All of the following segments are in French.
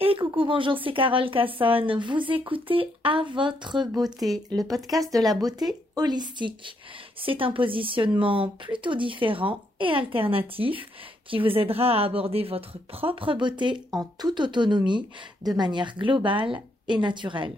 Et coucou, bonjour, c'est Carole Cassonne. Vous écoutez À votre beauté, le podcast de la beauté holistique. C'est un positionnement plutôt différent et alternatif qui vous aidera à aborder votre propre beauté en toute autonomie, de manière globale et naturelle.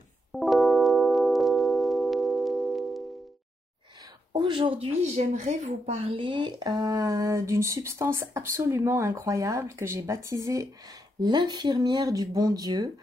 Aujourd'hui, j'aimerais vous parler euh, d'une substance absolument incroyable que j'ai baptisée l'infirmière du bon Dieu,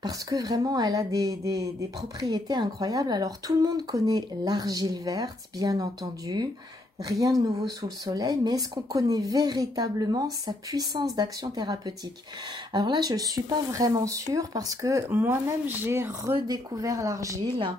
parce que vraiment elle a des, propriétés incroyables. Alors tout le monde connaît l'argile verte, bien entendu, rien de nouveau sous le soleil, mais est-ce qu'on connaît véritablement sa puissance d'action thérapeutique? Alors là, je ne suis pas vraiment sûre parce que moi-même, j'ai redécouvert l'argile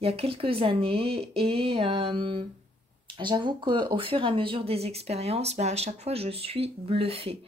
il y a quelques années et... Euh, j'avoue qu'au fur et à mesure des expériences, bah, à chaque fois, je suis bluffée.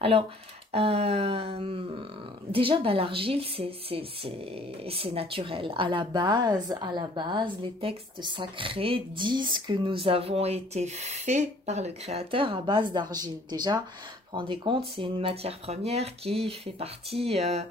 Alors, euh, déjà, bah, l'argile, c'est naturel. À la base, à la base, les textes sacrés disent que nous avons été faits par le Créateur à base d'argile. Déjà, vous rendez compte, c'est une matière première qui fait partie euh,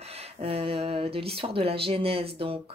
euh, de l'histoire de la Genèse. Donc,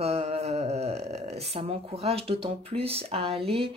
ça m'encourage d'autant plus à aller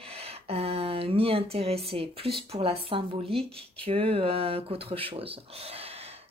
m'y intéresser, plus pour la symbolique que qu'autre chose.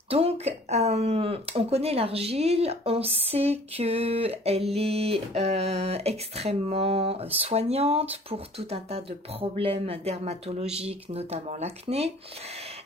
Donc, euh, on connaît l'argile, on sait qu'elle est euh, extrêmement soignante pour tout un tas de problèmes dermatologiques, notamment l'acné.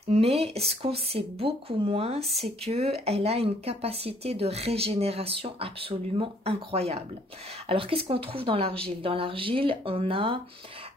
Mais ce qu'on sait beaucoup moins, c'est qu'elle a une capacité de régénération absolument incroyable. Alors, qu'est-ce qu'on trouve dans l'argile? Dans l'argile, on a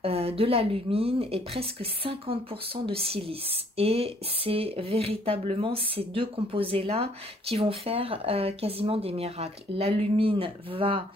euh, de l'alumine et presque 50% de silice. Et c'est véritablement ces deux composés-là qui vont faire euh, quasiment des miracles. L'alumine va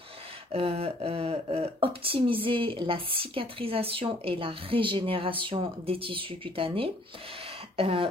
euh, optimiser la cicatrisation et la régénération des tissus cutanés.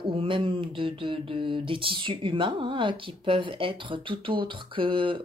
ou même de, des tissus humains hein, qui peuvent être tout autres que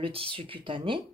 le tissu cutané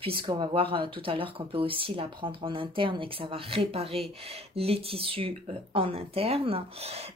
puisqu'on va voir euh, tout à l'heure qu'on peut aussi la prendre en interne et que ça va réparer les tissus euh, en interne.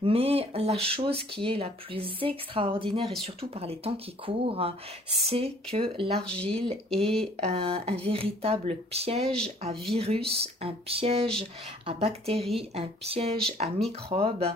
Mais la chose qui est la plus extraordinaire et surtout par les temps qui courent, c'est que l'argile est un, véritable piège à virus, un piège à bactéries, un piège à microbes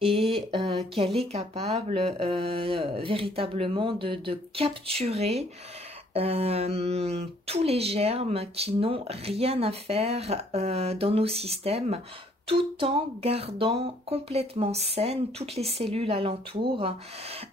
et euh, qu'elle est capable véritablement de capturer euh, tous les germes qui n'ont rien à faire euh, dans nos systèmes tout en gardant complètement saines toutes les cellules alentour.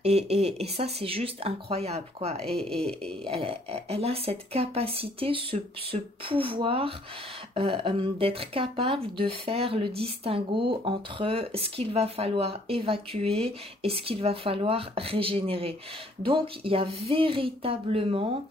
Et, et, ça, c'est juste incroyable, quoi. Et, elle, a cette capacité, ce, ce pouvoir euh, euh, d'être capable de faire le distinguo entre ce qu'il va falloir évacuer et ce qu'il va falloir régénérer. Donc, il y a véritablement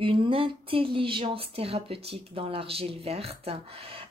une intelligence thérapeutique dans l'argile verte.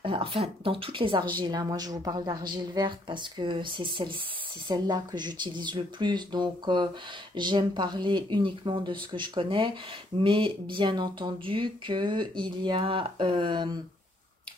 Euh, enfin dans toutes les argiles. Hein. Moi, je vous parle d'argile verte parce que c'est celle, celle-là que j'utilise le plus. Donc, euh, j'aime parler uniquement de ce que je connais, mais bien entendu qu'il y a euh,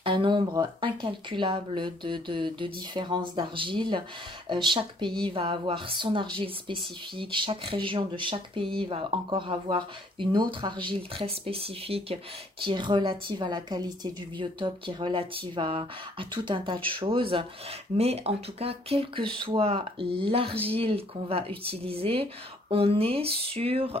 un nombre incalculable de, différences d'argile. Euh, chaque pays va avoir son argile spécifique, chaque région de chaque pays va encore avoir une autre argile très spécifique qui est relative à la qualité du biotope, qui est relative à, à tout un tas de choses. Mais en tout cas, quelle que soit l'argile qu'on va utiliser, on est sur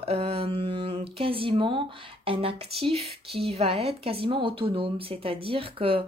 euh, quasiment un actif qui va être quasiment autonome, c'est-à-dire que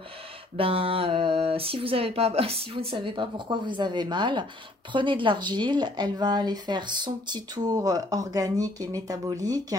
ben euh, si vous avez pas si vous ne savez pas pourquoi vous avez mal, prenez de l'argile, elle va aller faire son petit tour organique et métabolique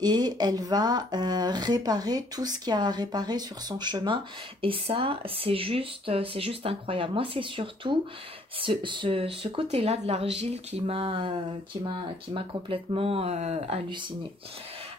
et elle va euh, réparer tout ce qu'il y a à réparer sur son chemin et ça c'est juste c'est juste incroyable. Moi c'est surtout ce, ce, côté-là de l'argile qui m'a qui m'a qui m'a complètement euh, halluciné.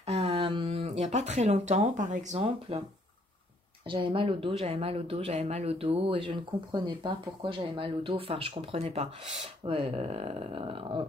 Il n'y a pas très longtemps par exemple j'avais mal au dos, j'avais mal au dos, j'avais mal au dos et je ne comprenais pas pourquoi j'avais mal au dos. Enfin, je comprenais pas. Euh,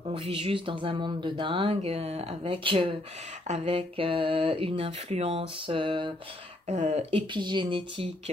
on, vit juste dans un monde de dingue euh, avec euh, avec une influence épigénétique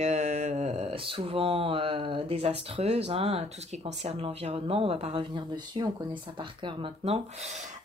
souvent désastreuse. Hein, tout ce qui concerne l'environnement, on va pas revenir dessus. On connaît ça par cœur maintenant.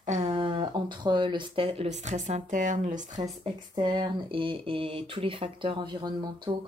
entre le, stress interne, le stress externe et, tous les facteurs environnementaux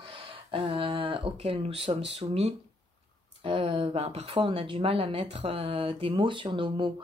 auxquels nous sommes soumis, ben, parfois on a du mal à mettre des mots sur nos mots.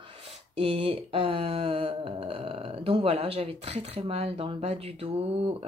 Et donc voilà, j'avais très très mal dans le bas du dos.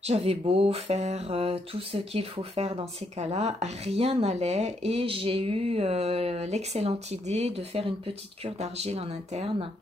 J'avais beau faire euh, tout ce qu'il faut faire dans ces cas-là, rien n'allait et j'ai eu euh, l'excellente idée de faire une petite cure d'argile en interne.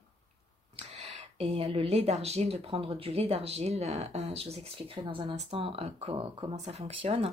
Et le lait d'argile, de prendre du lait d'argile, euh, je vous expliquerai dans un instant comment ça fonctionne.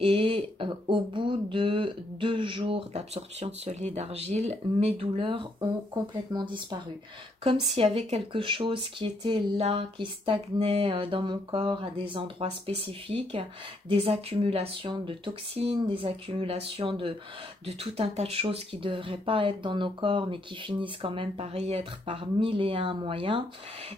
Et euh, au bout de deux jours d'absorption de ce lait d'argile, mes douleurs ont complètement disparu. Comme s'il y avait quelque chose qui était là, qui stagnait euh, dans mon corps à des endroits spécifiques, des accumulations de toxines, des accumulations de, de tout un tas de choses qui ne devraient pas être dans nos corps, mais qui finissent quand même par y être par mille et un moyens.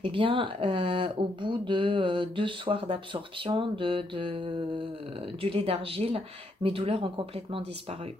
Eh bien, euh, au bout de deux soirs d'absorption de, du lait d'argile, mes douleurs ont complètement disparu.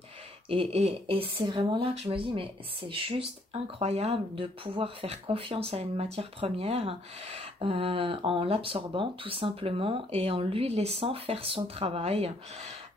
Et, c'est vraiment là que je me dis, mais c'est juste incroyable de pouvoir faire confiance à une matière première euh, en l'absorbant tout simplement et en lui laissant faire son travail.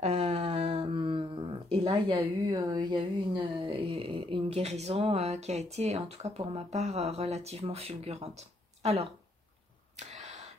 Euh, et là, il y a eu, euh, il y a eu une, une guérison qui a été, en tout cas pour ma part, relativement fulgurante. Alors,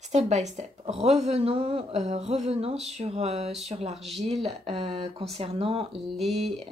Step by step. Revenons, euh, revenons sur, euh, sur l'argile euh, concernant les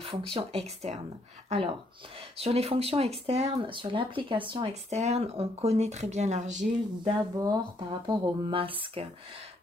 fonctions externes. Alors, sur les fonctions externes, sur l'application externe, on connaît très bien l'argile d'abord par rapport au masque.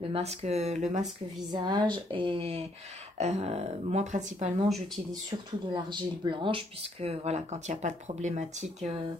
Le masque, le masque visage et moi principalement j'utilise surtout de l'argile blanche puisque voilà quand il n'y a pas de problématique euh,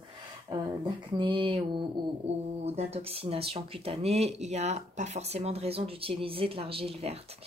d'acné ou, d'intoxination cutanée, il n'y a pas forcément de raison d'utiliser de l'argile verte.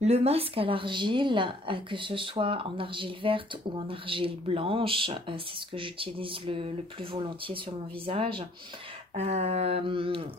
Le masque à l'argile, euh, que ce soit en argile verte ou en argile blanche, euh, c'est ce que j'utilise le, plus volontiers sur mon visage.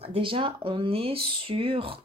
déjà, on est sur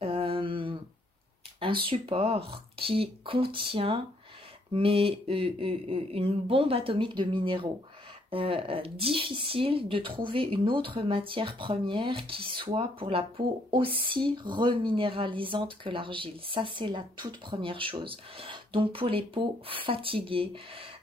un support qui contient mais, une bombe atomique de minéraux. Euh, euh, difficile de trouver une autre matière première qui soit pour la peau aussi reminéralisante que l'argile. Ça, c'est la toute première chose. Donc pour les peaux fatiguées,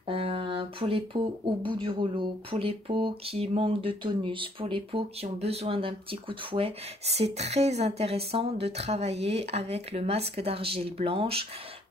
euh, pour les peaux au bout du rouleau, pour les peaux qui manquent de tonus, pour les peaux qui ont besoin d'un petit coup de fouet, c'est très intéressant de travailler avec le masque d'argile blanche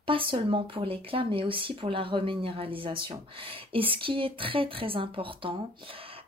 pas seulement pour l'éclat, mais aussi pour la reminéralisation. Et ce qui est très très important,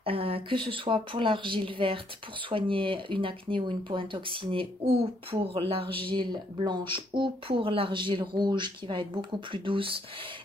euh, que ce soit pour l'argile verte pour soigner une acné ou une peau intoxinée, ou pour l'argile blanche, ou pour l'argile rouge qui va être beaucoup plus douce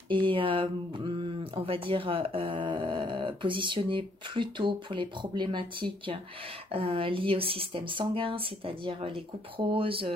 et euh, on va dire euh, positionnée plutôt pour les problématiques liées au système sanguin, c'est-à-dire les coupes roses,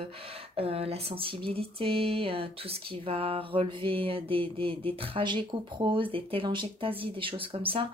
la sensibilité, tout ce qui va relever des, des, trajets coupes roses, des télangiectasies, des choses comme ça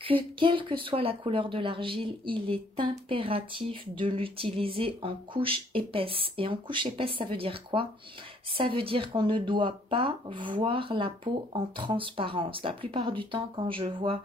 que quelle que soit la couleur de l'argile, il est impératif de l'utiliser en couche épaisse. Et en couche épaisse, ça veut dire quoi? Ça veut dire qu'on ne doit pas voir la peau en transparence. La plupart du temps, quand je vois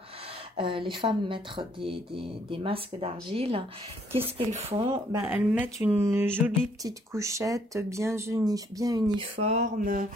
euh, les femmes mettre des, des, masques d'argile, qu'est-ce qu'elles font? Ben, Elles mettent une jolie petite couchette bien, bien uniforme.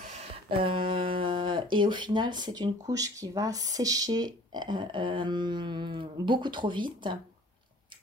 Euh, et au final, c'est une couche qui va sécher euh, beaucoup trop vite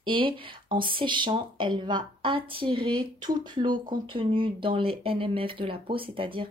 et en séchant, elle va attirer toute l'eau contenue dans les NMF de la peau, c'est-à-dire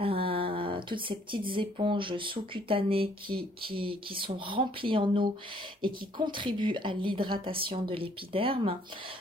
euh, toutes ces petites éponges sous-cutanées qui, qui, qui, sont remplies en eau et qui contribuent à l'hydratation de l'épiderme.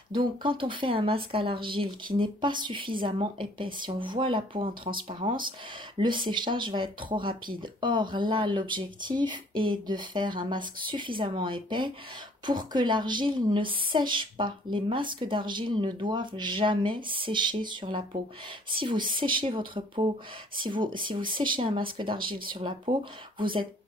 Donc quand on fait un masque à l'argile qui n'est pas suffisamment épais, si on voit la peau en transparence, le séchage va être trop rapide. Or là, l'objectif est de faire un masque suffisamment épais pour que l'argile ne sèche pas. Les masques d'argile ne doivent jamais sécher sur la peau. Si vous séchez votre peau, si vous, si vous séchez un masque d'argile sur la peau, vous êtes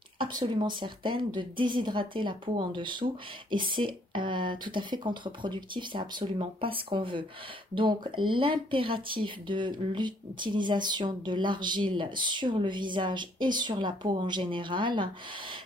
absolument certaine de déshydrater la peau en dessous et c'est euh, tout à fait contre-productif, c'est absolument pas ce qu'on veut. Donc l'impératif de l'utilisation de l'argile sur le visage et sur la peau en général,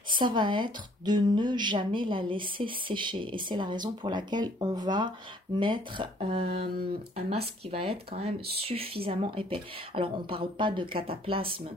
ça va être de ne jamais la laisser sécher et c'est la raison pour laquelle on va mettre euh, un masque qui va être quand même suffisamment épais. Alors on parle pas de cataplasme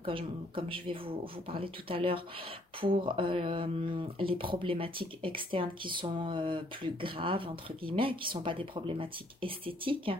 comme je, vais vous, vous parler tout à l'heure pour euh, les problématiques externes qui sont euh, plus graves, entre guillemets, qui ne sont pas des problématiques esthétiques.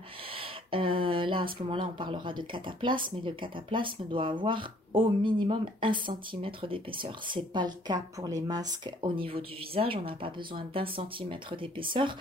Euh, là, à ce moment-là, on parlera de cataplasme, et le cataplasme doit avoir au minimum un centimètre d'épaisseur. C'est pas le cas pour les masques au niveau du visage, on n'a pas besoin d'un centimètre d'épaisseur,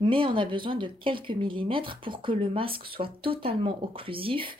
mais on a besoin de quelques millimètres pour que le masque soit totalement occlusif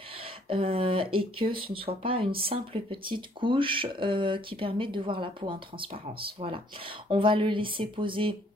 euh, et que ce ne soit pas une simple petite couche euh, qui permet de voir la peau en transparence. Voilà. On va le laisser poser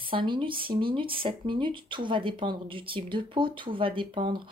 5 minutes, 6 minutes, 7 minutes, tout va dépendre du type de peau, tout va dépendre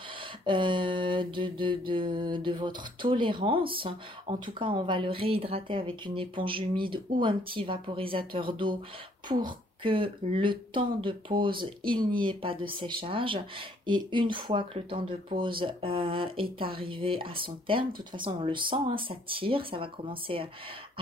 euh, de, votre tolérance. En tout cas, on va le réhydrater avec une éponge humide ou un petit vaporisateur d'eau pour que le temps de pause, il n'y ait pas de séchage. Et une fois que le temps de pause euh, est arrivé à son terme, de toute façon on le sent, hein, ça tire, ça va commencer à,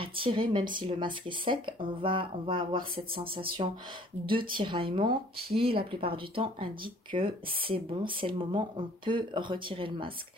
tirer, même si le masque est sec, on va, on va avoir cette sensation de tiraillement qui, la plupart du temps, indique que c'est bon, c'est le moment, on peut retirer le masque.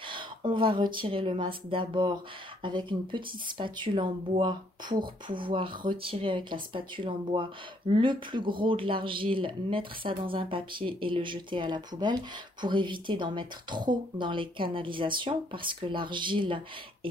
On va retirer le masque d'abord avec une petite spatule en bois pour pouvoir retirer avec la spatule en bois le plus gros de l'argile, mettre ça dans un papier et le jeter à la poubelle pour éviter d'en mettre trop dans les canalisations parce que l'argile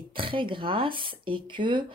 très grasse et que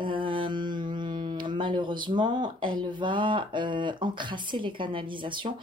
euh, malheureusement elle va euh, encrasser les canalisations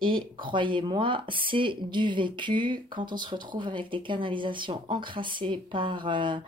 et croyez-moi c'est du vécu quand on se retrouve avec des canalisations encrassées par euh,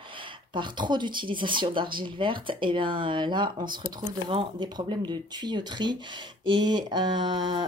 par trop d'utilisation d'argile verte, et eh bien là on se retrouve devant des problèmes de tuyauterie et,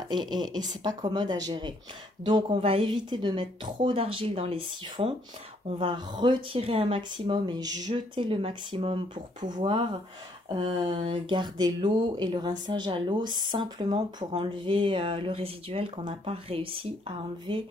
et c'est pas commode à gérer. Donc on va éviter de mettre trop d'argile dans les siphons. On va retirer un maximum et jeter le maximum pour pouvoir euh, garder l'eau et le rinçage à l'eau simplement pour enlever euh, le résiduel qu'on n'a pas réussi à enlever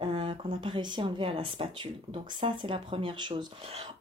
euh, qu'on n'a pas réussi à enlever à la spatule. Donc ça, c'est la première chose.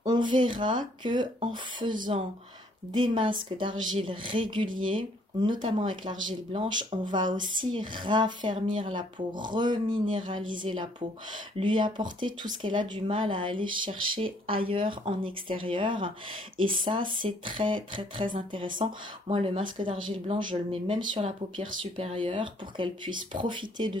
On verra que en faisant des masques d'argile réguliers, notamment avec l'argile blanche, on va aussi raffermir la peau, reminéraliser la peau, lui apporter tout ce qu'elle a du mal à aller chercher ailleurs en extérieur. Et ça, c'est très très très intéressant. Moi, le masque d'argile blanche, je le mets même sur la paupière supérieure pour qu'elle puisse profiter de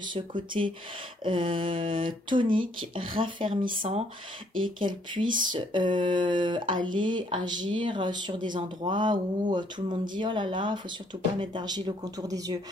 ce côté euh, tonique, raffermissant et qu'elle puisse euh, aller agir sur des endroits où euh, tout le monde dit oh là là, faut surtout pas mettre d'argile au contour des yeux.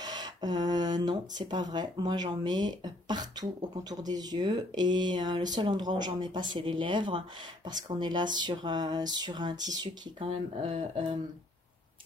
Euh, non, c'est pas vrai. Moi, j'en mets partout au contour des yeux. Et euh, le seul endroit où j'en mets pas, c'est les lèvres. Parce qu'on est là sur, euh, sur un tissu qui est quand même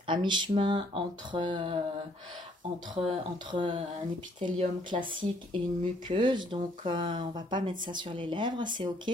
à mi-chemin entre entre, entre un épithélium classique et une muqueuse, donc on euh, on va pas mettre ça sur les lèvres, c'est ok.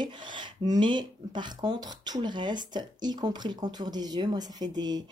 Mais par contre, tout le reste, y compris le contour des yeux, moi ça fait des,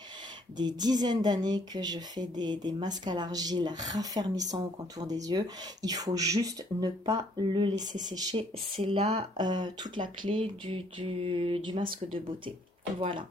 des dizaines d'années que je fais des, des masques à l'argile raffermissants au contour des yeux. Il faut juste ne pas le laisser sécher. C'est là euh, toute la clé du, du, du masque de beauté. Voilà.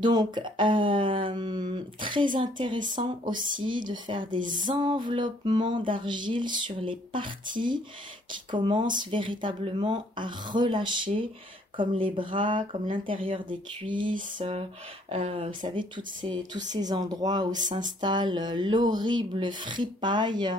Donc, euh, très intéressant aussi de faire des enveloppements d'argile sur les parties qui commencent véritablement à relâcher comme les bras, comme l'intérieur des cuisses, euh, vous savez, ces, tous ces endroits où s'installe l'horrible fripaille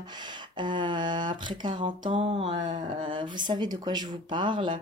euh, après 40 ans, euh, vous savez de quoi je vous parle.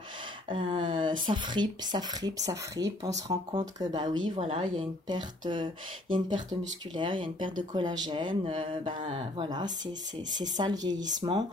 Euh, ça fripe, ça fripe, ça fripe. On se rend compte que bah oui, voilà, il y a une perte, il y a une perte musculaire, il y a une perte de collagène. ben voilà, c'est ça le vieillissement.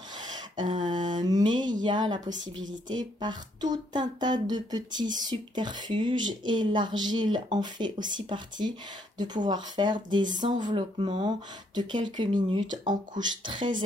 mais il y a la possibilité par tout un tas de petits subterfuges et l'argile en fait aussi partie de pouvoir faire des enveloppements de quelques minutes en couches très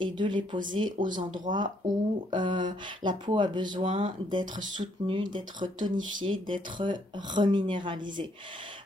et de les poser aux endroits où euh, la peau a besoin d'être soutenue, d'être tonifiée, d'être reminéralisée.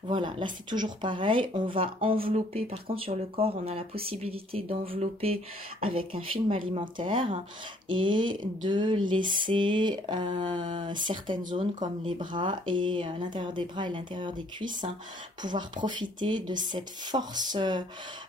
Voilà, là c'est toujours pareil. On va envelopper, par contre sur le corps, on a la possibilité d'envelopper avec un film alimentaire et de laisser euh, certaines zones comme les bras et euh, l'intérieur des bras et l'intérieur des cuisses hein, pouvoir profiter de cette force,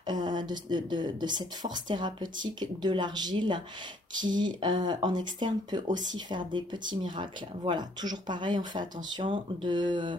de, cette force thérapeutique de l'argile qui en externe peut aussi faire des petits miracles. Voilà, toujours pareil, on fait attention de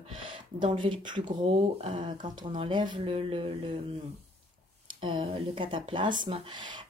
d'enlever le plus gros quand on enlève le, le euh, le cataplasme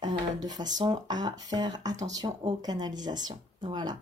euh, de façon à faire attention aux canalisations. Voilà.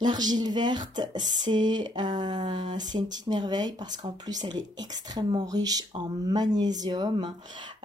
L'argile verte, euh, c'est une petite merveille parce qu'en plus, elle est extrêmement riche en magnésium.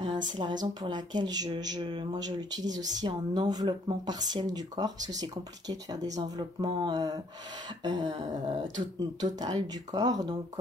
Euh, c'est la raison pour laquelle je, moi, je l'utilise aussi en enveloppement partiel du corps parce que c'est compliqué de faire des enveloppements euh, total du corps. Donc,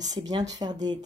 c'est bien de faire des,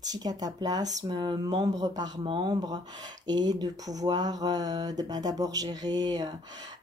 petits cataplasmes membre par membre et de pouvoir ben, d'abord gérer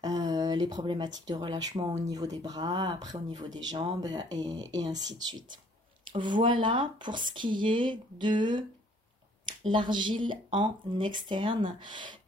euh, les problématiques de relâchement au niveau des bras, après au niveau des jambes et, ainsi de suite. Voilà pour ce qui est de l'argile en externe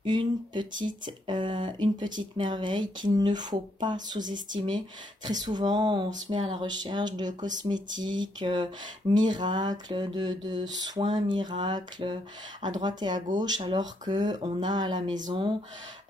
une petite, euh, une petite merveille qu'il ne faut pas sous-estimer. Très souvent, on se met à la recherche de cosmétiques euh, miracles, de, soins miracles à droite et à gauche, alors que on a à la maison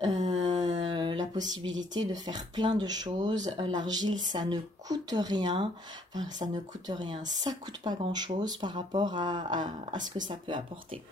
euh, la possibilité de faire plein de choses. L'argile, ça ne coûte rien. Enfin, ça ne coûte rien. Ça coûte pas grand-chose par rapport à ce que ça peut apporter.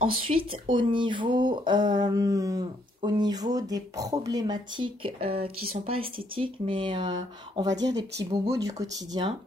Ensuite, au niveau, euh, au niveau des problématiques euh, qui sont pas esthétiques, mais euh, on va dire des petits bobos du quotidien.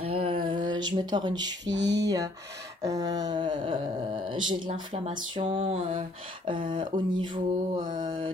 Euh, je me tords une cheville, euh, j'ai de l'inflammation euh, au niveau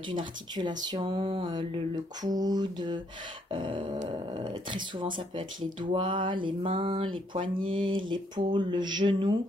d'une articulation, le, coude, très souvent ça peut être les doigts, les mains, les poignets, l'épaule, le genou.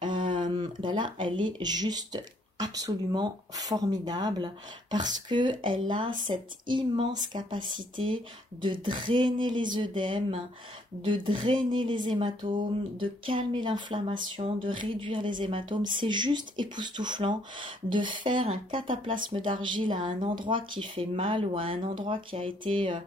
Ben là, elle est juste absolument formidable parce que elle a cette immense capacité de drainer les œdèmes, de drainer les hématomes, de calmer l'inflammation, de réduire les hématomes. C'est juste époustouflant de faire un cataplasme d'argile à un endroit qui fait mal ou à un endroit qui a été euh,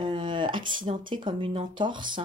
euh, accidenté comme une entorse.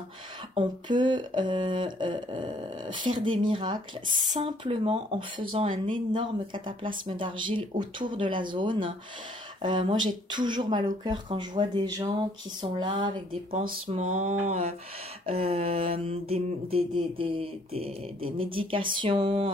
On peut euh, faire des miracles simplement en faisant un énorme cataplasme plasme d'argile autour de la zone. Euh, moi, j'ai toujours mal au cœur quand je vois des gens qui sont là avec des pansements, euh, euh, des, des, médications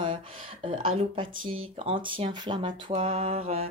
allopathiques, anti-inflammatoires,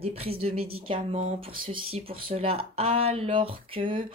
des prises de médicaments pour ceci, pour cela, alors que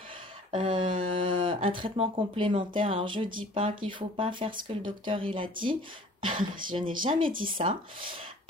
un traitement complémentaire. Alors, je dis pas qu'il faut pas faire ce que le docteur il a dit. je n'ai jamais dit ça.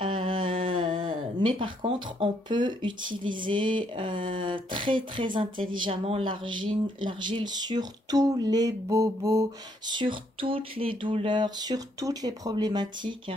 Euh, mais par contre, on peut utiliser euh, très très intelligemment l'argile, sur tous les bobos, sur toutes les douleurs, sur toutes les problématiques,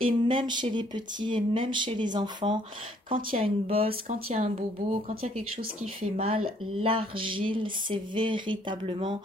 et même chez les petits et même chez les enfants. Quand il y a une bosse, quand il y a un bobo, quand il y a quelque chose qui fait mal, l'argile, c'est véritablement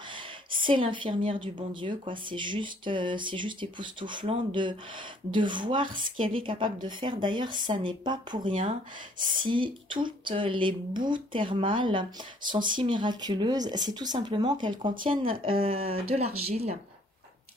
c'est l'infirmière du bon Dieu, quoi. C'est juste, euh, c'est juste époustouflant de, de voir ce qu'elle est capable de faire. D'ailleurs, ça n'est pas pour rien si toutes les boues thermales sont si miraculeuses. C'est tout simplement qu'elles contiennent euh, de l'argile.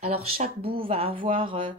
Alors chaque boue va avoir euh,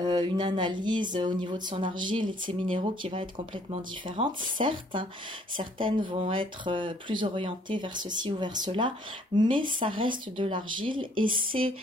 euh, une analyse au niveau de son argile et de ses minéraux qui va être complètement différente. Certes, hein, certaines vont être euh, plus orientées vers ceci ou vers cela, mais ça reste de l'argile et c'est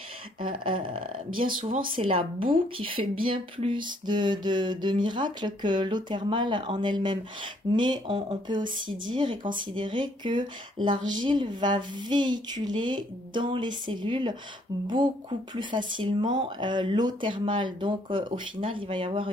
bien souvent c'est la boue qui fait bien plus de, miracles que l'eau thermale en elle-même. Mais on, on peut aussi dire et considérer que l'argile va véhiculer dans les cellules beaucoup plus facilement facilement euh, l'eau thermale. Donc euh, au final, il va y avoir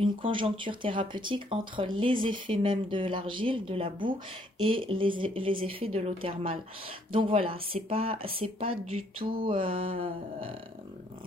une, conjoncture thérapeutique entre les effets même de l'argile, de la boue et les, effets de l'eau thermale. Donc voilà, c'est pas c'est pas du tout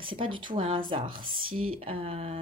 c'est pas du tout un hasard si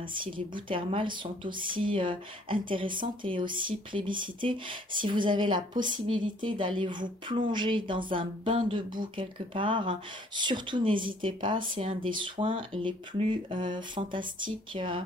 si les boues thermales sont aussi intéressantes et aussi plébiscitées. Si vous avez la possibilité d'aller vous plonger dans un bain de boue quelque part, surtout n'hésitez pas, c'est un des soins les plus euh, fantastiques, euh,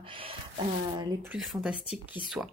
euh, les plus fantastiques qui soient.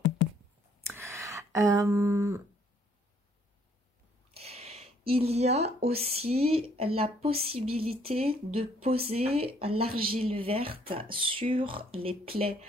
Il y a aussi la possibilité de poser l'argile verte sur les plaies.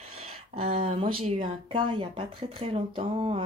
moi, j'ai eu un cas il n'y a pas très très longtemps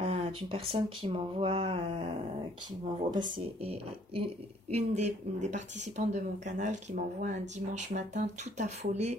euh, d'une personne qui m'envoie, euh, qui m'envoie, bah, c'est une des, participantes de mon canal qui m'envoie un dimanche matin tout affolé.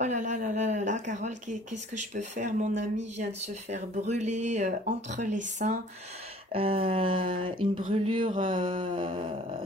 Oh là là là là là là, Carole, qu'est-ce que je peux faire? Mon ami vient de se faire brûler euh, entre les seins. Une brûlure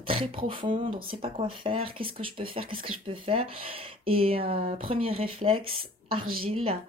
très profonde, on ne sait pas quoi faire, qu'est-ce que je peux faire, qu'est-ce que je peux faire. Et premier réflexe, argile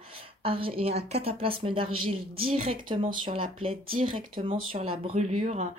et un cataplasme d'argile directement sur la plaie, directement sur la brûlure.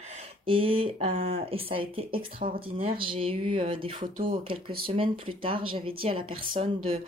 Et, euh, et ça a été extraordinaire. J'ai eu euh, des photos quelques semaines plus tard. J'avais dit à la personne de,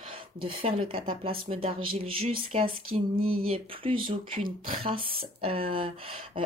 faire le cataplasme d'argile jusqu'à ce qu'il n'y ait plus aucune trace euh,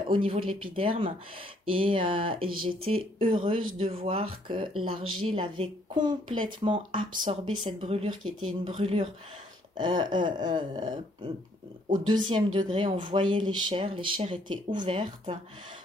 au niveau de l'épiderme. Et j'étais heureuse de voir que l'argile avait complètement absorbé cette brûlure qui était une brûlure euh, euh, euh, au deuxième degré, on voyait les chairs, les chairs étaient ouvertes,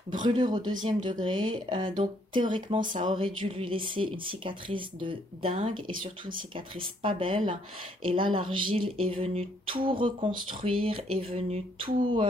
brûlure au deuxième degré, donc théoriquement ça aurait dû lui laisser une cicatrice de dingue et surtout une cicatrice pas belle. Et là l'argile est venue tout reconstruire, est venue tout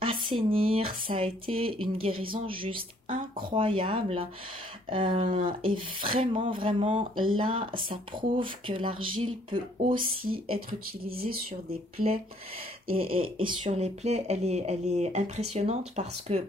assainir, ça a été une guérison juste incroyable. Euh, et vraiment, vraiment, là, ça prouve que l'argile peut aussi être utilisée sur des plaies. Et, sur les plaies, elle est, elle est impressionnante parce que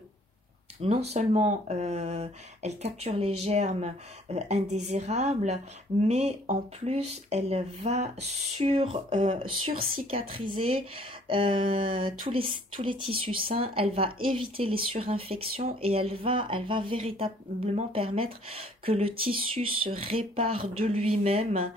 non seulement euh, elle capture les germes euh, indésirables, mais en plus elle va sur, sur cicatriser euh, tous, les, tissus sains, elle va éviter les surinfections et elle va, véritablement permettre que le tissu se répare de lui-même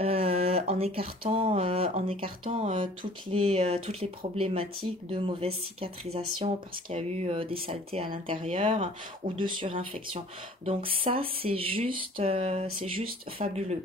euh, en écartant, euh, toutes les problématiques de mauvaise cicatrisation parce qu'il y a eu des saletés à l'intérieur ou de surinfection. Donc ça, c'est juste, c'est juste fabuleux.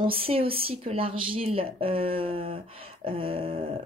On sait aussi que l'argile euh, euh,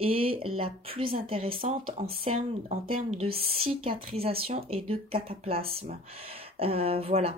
est la plus intéressante en, termes, de cicatrisation et de cataplasme. Euh, voilà.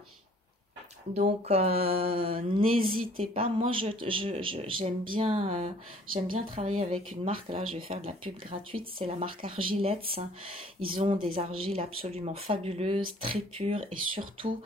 Donc n'hésitez pas. Moi, j'aime bien, j'aime bien travailler avec une marque. Là, je vais faire de la pub gratuite. C'est la marque Argilettes. Ils ont des argiles absolument fabuleuses, très pures et surtout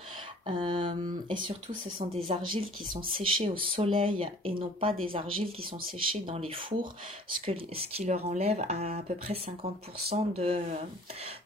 euh, et surtout, ce sont des argiles qui sont séchées au soleil et non pas des argiles qui sont séchées dans les fours, ce, qui leur enlève à, peu près 50% de,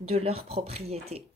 de leur propriété.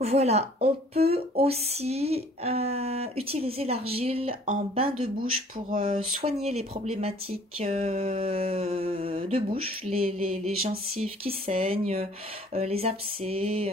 Voilà, on peut aussi euh, utiliser l'argile en bain de bouche pour euh, soigner les problématiques euh, de bouche, les, gencives qui saignent, les abcès,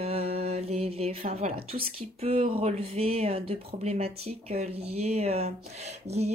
enfin voilà, tout ce qui peut relever de problématiques liées,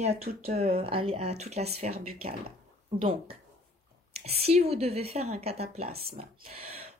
à toute la sphère buccale. Donc, si vous devez faire un cataplasme,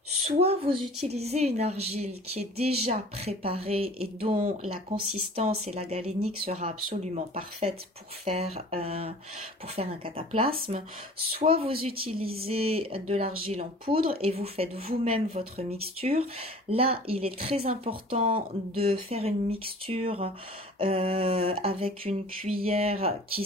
Soit vous utilisez une argile qui est déjà préparée et dont la consistance et la galénique sera absolument parfaite pour faire, euh, pour faire un cataplasme, soit vous utilisez de l'argile en poudre et vous faites vous-même votre mixture. Là, il est très important de faire une mixture euh, avec une cuillère qui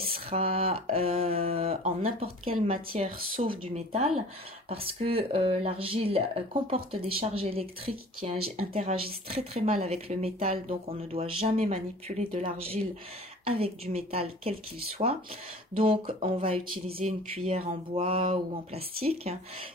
sera euh, en n'importe quelle matière sauf du métal parce que euh, l'argile comporte des charges électriques qui interagissent très très mal avec le métal donc on ne doit jamais manipuler de l'argile avec du métal quel qu'il soit. Donc on va utiliser une cuillère en bois ou en plastique.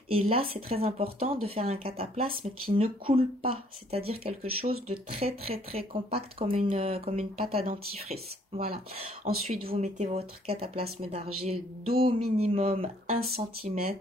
Et là c'est très important de faire un cataplasme qui ne coule pas, c'est-à-dire quelque chose de très très très compact comme une, pâte à dentifrice. Voilà. Ensuite vous mettez votre cataplasme d'argile d'au minimum 1 cm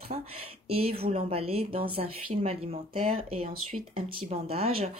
et vous l'emballez dans un film alimentaire et ensuite un petit bandage.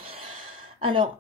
Alors,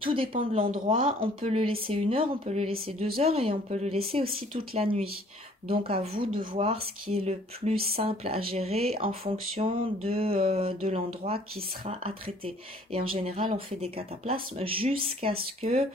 tout dépend de l'endroit. On peut le laisser une heure, on peut le laisser deux heures et on peut le laisser aussi toute la nuit. Donc à vous de voir ce qui est le plus simple à gérer en fonction de, euh, l'endroit qui sera à traiter. Et en général, on fait des cataplasmes jusqu'à ce que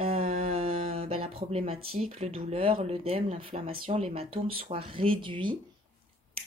euh, ben, la problématique, le douleur, l'œdème, l'inflammation, l'hématome soient réduits.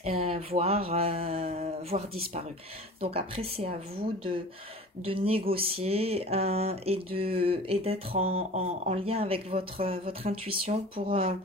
Euh, voire, voire disparu. Donc après, c'est à vous de, de négocier euh, et d'être en, en, lien avec votre intuition pour euh,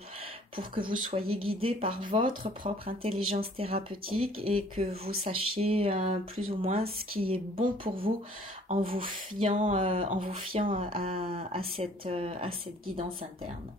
pour que vous soyez guidé par votre propre intelligence thérapeutique et que vous sachiez euh, plus ou moins ce qui est bon pour vous en vous fiant en vous fiant à, à à cette guidance interne.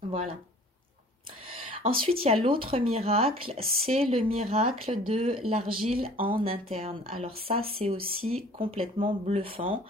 Voilà. Ensuite, il y a l'autre miracle, c'est le miracle de l'argile en interne. Alors ça, c'est aussi complètement bluffant.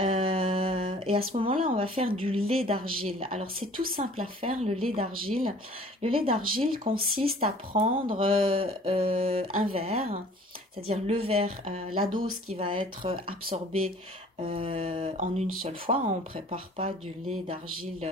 Euh, et à ce moment-là, on va faire du lait d'argile. Alors c'est tout simple à faire, le lait d'argile. Le lait d'argile consiste à prendre euh, euh, un verre, c'est-à-dire le verre, la dose qui va être absorbée en une seule fois. On ne prépare pas du lait d'argile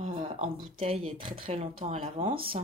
euh, en bouteille et très très longtemps à l'avance.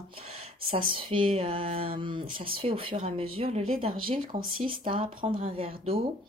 Ça se fait, euh, ça se fait au fur et à mesure. Le lait d'argile consiste à prendre un verre d'eau,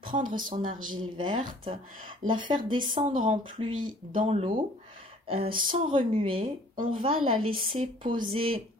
prendre son argile verte, la faire descendre en pluie dans l'eau, euh, sans remuer. On va la laisser poser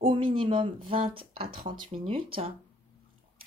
au minimum 20 à 30 minutes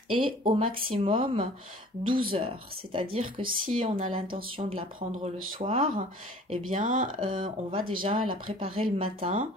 et au maximum 12 heures. C'est-à-dire que si on a l'intention de la prendre le soir, eh bien, euh, on va déjà la préparer le matin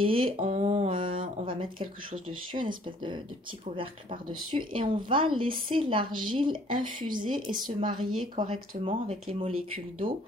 et euh, on, va mettre quelque chose dessus, une espèce de, petit couvercle par-dessus, et on va laisser l'argile infuser et se marier correctement avec les molécules d'eau.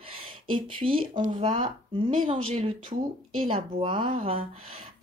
Et puis on va mélanger le tout et la boire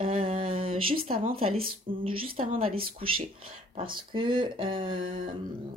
euh, juste avant d'aller se coucher parce que euh,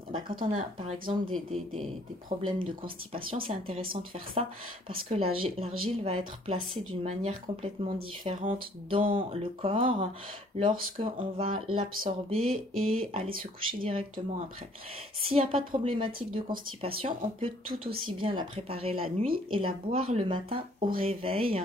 bah, quand on a par exemple des, problèmes de constipation, c'est intéressant de faire ça parce que l'argile va être placée d'une manière complètement différente dans le corps lorsque on va l'absorber et aller se coucher directement après. S'il n'y a pas de problématique de constipation, on peut tout aussi bien la préparer la nuit et la boire le matin au réveil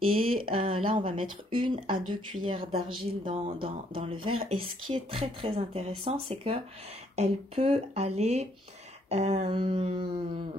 et euh, là, on va mettre une à deux cuillères d'argile dans, le verre. Et ce qui est très très intéressant, c'est que elle peut aller, euh,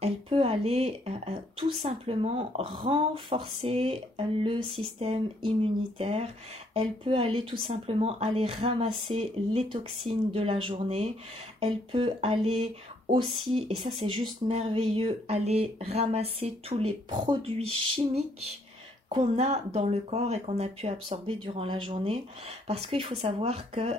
elle peut aller euh, tout simplement renforcer le système immunitaire. Elle peut aller tout simplement aller ramasser les toxines de la journée. Elle peut aller aussi, et ça c'est juste merveilleux, aller ramasser tous les produits chimiques qu'on a dans le corps et qu'on a pu absorber durant la journée, parce qu'il faut savoir que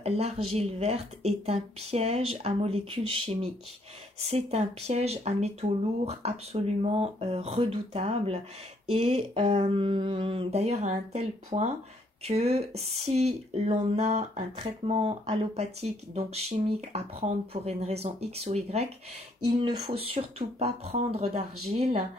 l'argile verte est un piège à molécules chimiques. C'est un piège à métaux lourds absolument euh, redoutable et euh, d'ailleurs à un tel point que si l'on a un traitement allopathique, donc chimique, à prendre pour une raison X ou Y, il ne faut surtout pas prendre d'argile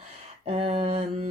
euh,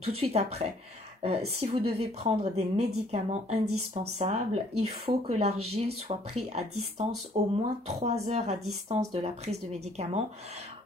tout de suite après. Euh, si vous devez prendre des médicaments indispensables, il faut que l'argile soit prise à distance, au moins 3 heures à distance de la prise de médicaments,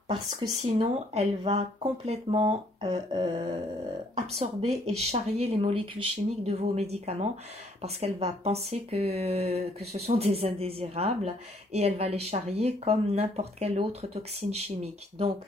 parce que sinon elle va complètement euh, absorber et charrier les molécules chimiques de vos médicaments, parce qu'elle va penser que, que ce sont des indésirables et elle va les charrier comme n'importe quelle autre toxine chimique. Donc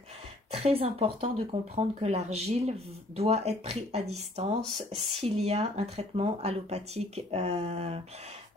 Très important de comprendre que l'argile doit être pris à distance s'il y a un traitement allopathique euh,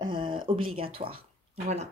euh, obligatoire. Voilà.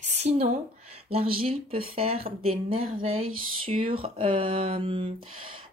Sinon, l'argile peut faire des merveilles sur, euh,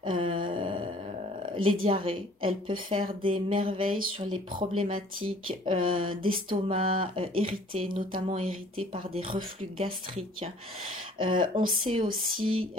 les diarrhées. Elle peut faire des merveilles sur les problématiques euh, d'estomac euh, notamment irrité par des reflux gastriques. on sait aussi,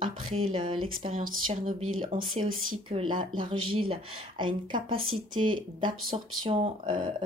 après l'expérience Tchernobyl, on sait aussi que l'argile a une capacité d'absorption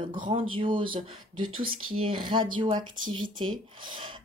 grandiose de tout ce qui est radioactivité.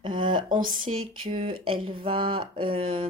Euh, on sait qu'elle va euh,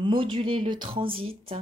moduler le transit.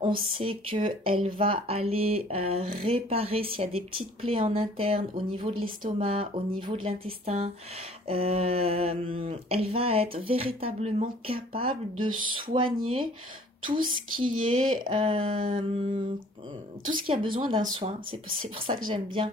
On sait qu'elle va aller euh, réparer s'il y a des petites plaies en interne au niveau de l'estomac, au niveau de l'intestin. elle va être véritablement capable de soigner tout ce qui est tout ce qui a besoin d'un soin. C'est pour ça que j'aime bien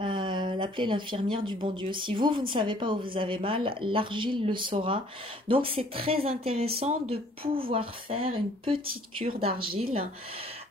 euh, l'appeler l'infirmière du bon Dieu. Si vous, vous ne savez pas où vous avez mal, l'argile le saura. Donc c'est très intéressant de pouvoir faire une petite cure d'argile.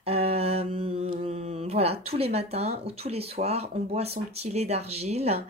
Euh, voilà, tous les matins ou tous les soirs, on boit son petit lait d'argile.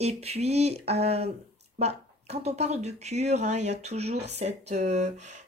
Et puis, euh, bah, quand on parle de cure, hein, il y a toujours cette,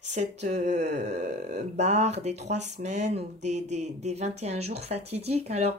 cette barre des trois semaines ou des, des, des 21 jours fatidiques. Alors,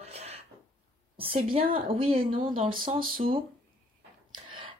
c'est bien, oui et non, dans le sens où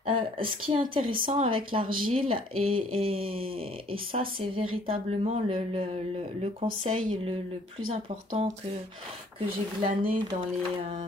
euh, ce qui est intéressant avec l'argile, et, ça c'est véritablement le, conseil le, plus important que, j'ai glané dans les, euh,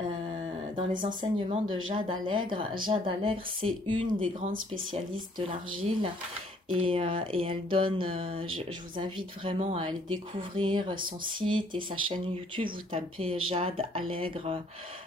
euh, dans les enseignements de Jade Allègre. Jade Allègre, c'est une des grandes spécialistes de l'argile et, elle donne, je, vous invite vraiment à aller découvrir son site et sa chaîne YouTube. Vous tapez Jade Allègre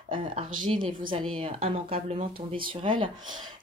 Argile et vous allez immanquablement tomber sur elle.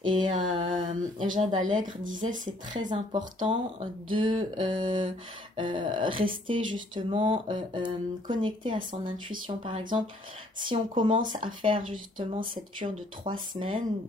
Et euh, Jade Allègre disait c'est très important de euh, euh, rester justement connecté à son intuition. Par exemple, si on commence à faire justement cette cure de trois semaines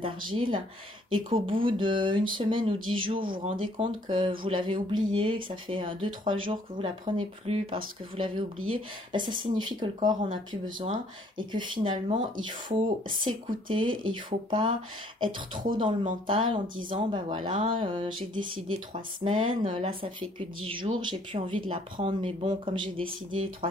d'argile et qu'au bout d'une semaine ou dix jours, vous vous rendez compte que vous l'avez oublié, que ça fait deux, trois jours que vous la prenez plus parce que vous l'avez oublié, ben, ça signifie que le corps en a plus besoin et que finalement, il faut s'écouter et il faut pas être trop dans le mental en disant ben voilà euh, j'ai décidé trois semaines là ça fait que dix jours j'ai plus envie de la prendre mais bon comme j'ai décidé trois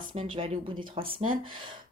semaines je vais aller au bout des trois semaines.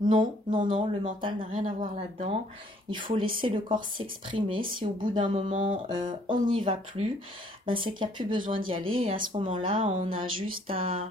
Non non non le mental n'a rien à voir là-dedans. Il faut laisser le corps s'exprimer. Si au bout d'un moment euh, on n'y va plus ben, c'est qu'il n'y a plus besoin d'y aller. Et à ce moment là on a juste à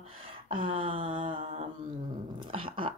à,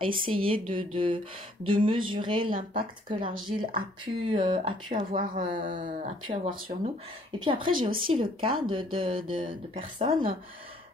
essayer de, de, mesurer l'impact que l'argile a pu, euh, a, pu avoir, euh, a pu avoir sur nous. Et puis après, j'ai aussi le cas de, de, personnes,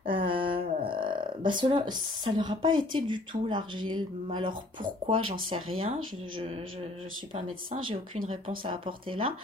euh, bah ça ne leur a pas été du tout l'argile. Alors pourquoi, j'en sais rien. Je ne suis pas médecin, j'ai aucune réponse à apporter là.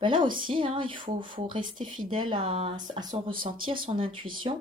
Bah là aussi, hein, il faut, faut, rester fidèle à, à son ressenti, à son intuition.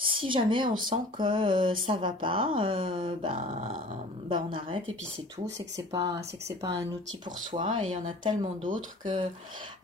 Si jamais on sent que euh, ça va pas, euh, ben, ben, on arrête et puis c'est tout. C'est que c'est pas, c'est que c'est pas un outil pour soi et il y en a tellement d'autres que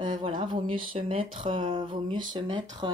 euh, voilà, vaut mieux se mettre, vaut mieux se mettre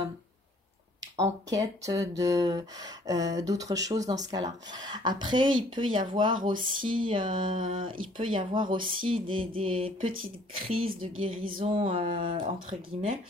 en quête de euh, d'autres choses dans ce cas-là. Après, il peut y avoir aussi, euh, il peut y avoir aussi des, petites crises de guérison euh, entre guillemets.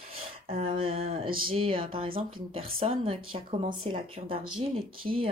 J'ai par exemple une personne qui a commencé la cure d'argile et qui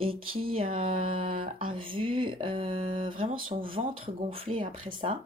et qui a vu vraiment son ventre gonfler après ça.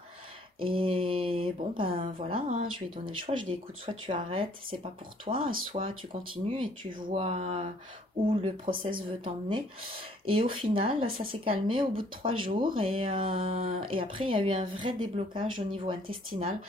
Et bon, ben voilà, hein, je lui ai donné le choix. Je lui ai dit, écoute, soit tu arrêtes, c'est pas pour toi, soit tu continues et tu vois où le process veut t'emmener. Et au final, ça s'est calmé au bout de trois jours et, euh, après, il y a eu un vrai déblocage au niveau intestinal.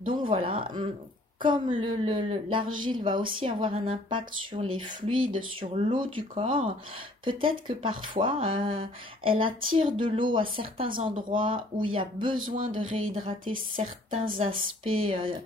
Donc voilà, hum, comme l'argile va aussi avoir un impact sur les fluides, sur l'eau du corps, peut-être que parfois euh, elle attire de l'eau à certains endroits où il y a besoin de réhydrater certains aspects euh,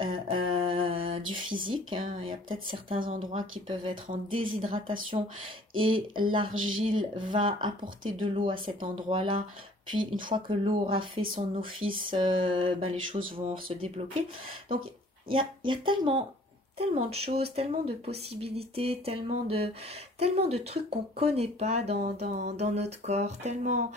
euh, du physique. Hein. Il y a peut-être certains endroits qui peuvent être en déshydratation et l'argile va apporter de l'eau à cet endroit-là puis une fois que l'eau aura fait son office, ben, les choses vont se débloquer. Donc il y a, tellement, tellement de choses, tellement de possibilités, tellement de, tellement de trucs qu'on ne connaît pas dans, notre corps, tellement,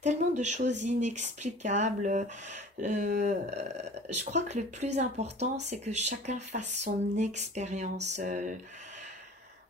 tellement de choses inexplicables. Euh, je crois que le plus important, c'est que chacun fasse son expérience. Euh,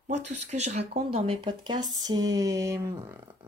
Moi, tout ce que je raconte dans mes podcasts, c'est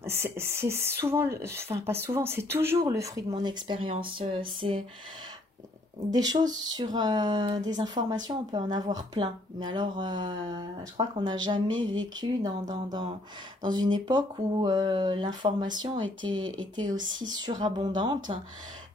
c'est souvent, enfin pas souvent, c'est toujours le fruit de mon expérience. C'est des choses sur euh, des informations, on peut en avoir plein. Mais alors, euh, je crois qu'on n'a jamais vécu dans, dans, dans, dans, une époque où euh, l'information était, était aussi surabondante.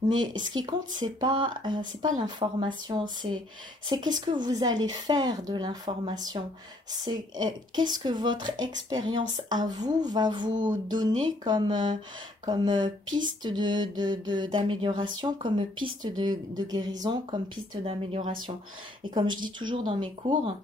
Mais ce qui compte, c'est pas euh, pas l'information, c'est qu'est-ce que vous allez faire de l'information. C'est euh, qu'est-ce que votre expérience à vous va vous donner comme euh, comme piste de d'amélioration, comme piste de, de guérison, comme piste d'amélioration. Et comme je dis toujours dans mes cours,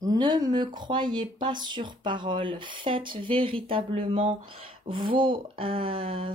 ne me croyez pas sur parole, faites véritablement vos, euh,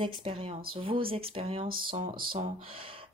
expériences. Vos expériences euh,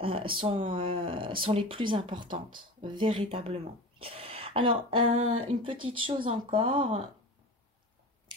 euh, sont, les plus importantes, véritablement. Alors, une petite chose encore,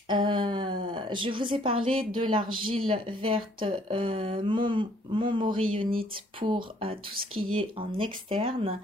euh, je vous ai parlé de l'argile verte euh, Montmorillonite pour euh, tout ce qui est en externe,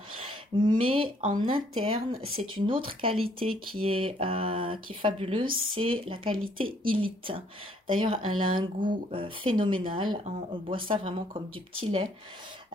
mais en interne, c'est une autre qualité qui est, euh, qui est fabuleuse, c'est la qualité illite. D'ailleurs, elle a un goût phénoménal, on, on, boit ça vraiment comme du petit lait.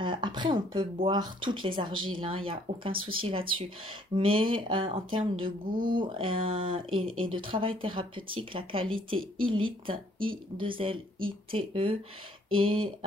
Euh, après, on peut boire toutes les argiles, hein, il n'y a aucun souci là-dessus. Mais euh, en termes de goût euh, et, de travail thérapeutique, la qualité ILIT, I-2-L-I-T-E, est,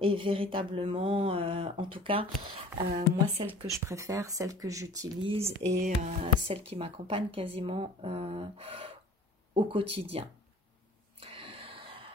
est véritablement, en tout cas, moi, celle que je préfère, celle que j'utilise et celle qui m'accompagne quasiment au quotidien.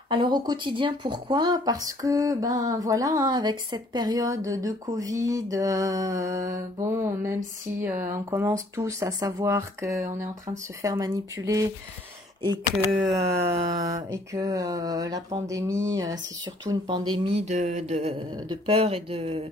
Alors au quotidien, pourquoi? Parce que ben voilà, hein, avec cette période de Covid, euh, bon, même si euh, on commence tous à savoir qu'on est en train de se faire manipuler et que euh, et que la pandémie, c'est surtout une pandémie de, de, peur et de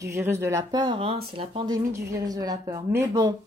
du virus de la peur. Hein, c'est la pandémie du virus de la peur. Mais bon.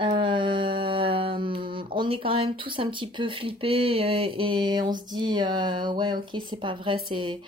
Euh, on est quand même tous un petit peu flippés et, on se dit euh, ouais ok c'est pas vrai c'est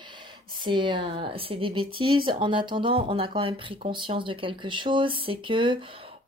c'est euh, c'est des bêtises. En attendant, on a quand même pris conscience de quelque chose, c'est que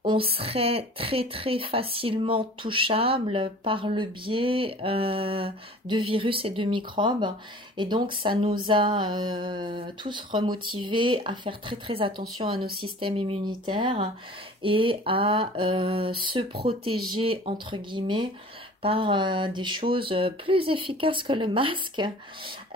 on serait très très facilement touchable par le biais euh, de virus et de microbes. Et donc ça nous a euh, tous remotivés à faire très très attention à nos systèmes immunitaires et à euh, se protéger entre guillemets par euh, des choses plus efficaces que le masque.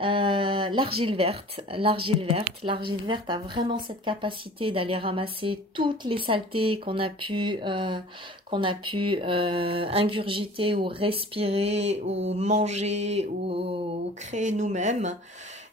Euh, l'argile verte, l'argile verte, l'argile verte a vraiment cette capacité d'aller ramasser toutes les saletés qu'on a pu euh, qu'on a pu ingurgiter ou respirer ou manger ou, créer nous-mêmes.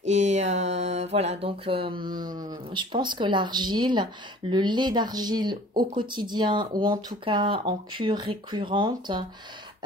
Et voilà, donc je pense que l'argile, le lait d'argile au quotidien ou en tout cas en cure récurrente,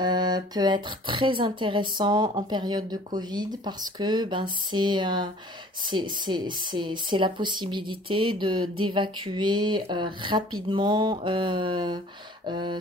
euh, peut être très intéressant en période de Covid parce que ben c'est euh, c'est la possibilité de d'évacuer euh, rapidement euh,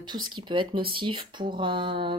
tout ce qui peut être nocif pour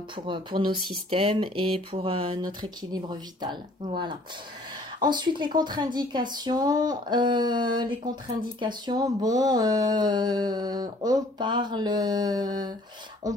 pour pour nos systèmes et pour notre équilibre vital. Voilà. Ensuite, les contre-indications. Euh, les contre-indications, bon, euh, on parle,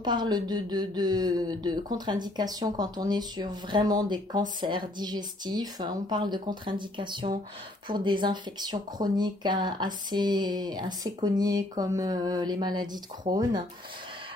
parle de, de, contre-indications quand on est sur vraiment des cancers digestifs. On parle de contre-indications pour des infections chroniques assez, cognées comme euh, les maladies de Crohn.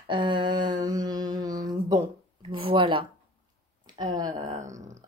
bon, voilà. Euh,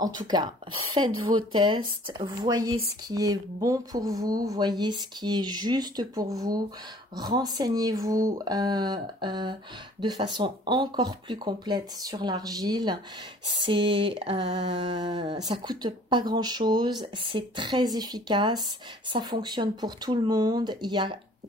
en tout cas, faites vos tests, voyez ce qui est bon pour vous, voyez ce qui est juste pour vous, renseignez-vous euh, euh, de façon encore plus complète sur l'argile. C'est, ça coûte pas grand chose, c'est très efficace, ça fonctionne pour tout le monde.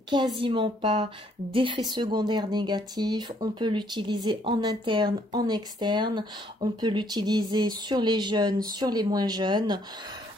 Quasiment pas d'effets secondaires négatifs. On peut l'utiliser en interne, en externe. On peut l'utiliser sur les jeunes, sur les moins jeunes.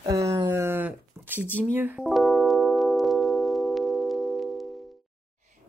Euh, qui dit mieux?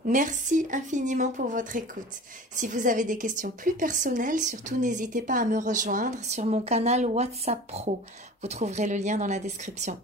Merci infiniment pour votre écoute. Si vous avez des questions plus personnelles, surtout n'hésitez pas à me rejoindre sur mon canal WhatsApp Pro. Vous trouverez le lien dans la description.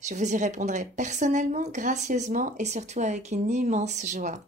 Je vous y répondrai personnellement, gracieusement et surtout avec une immense joie.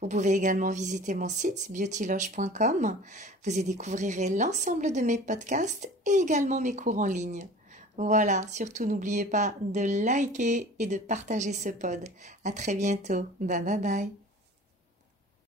Vous pouvez également visiter mon site beautyloge.com. Vous y découvrirez l'ensemble de mes podcasts et également mes cours en ligne. Voilà, surtout n'oubliez pas de liker et de partager ce pod. À très bientôt. Bye bye bye.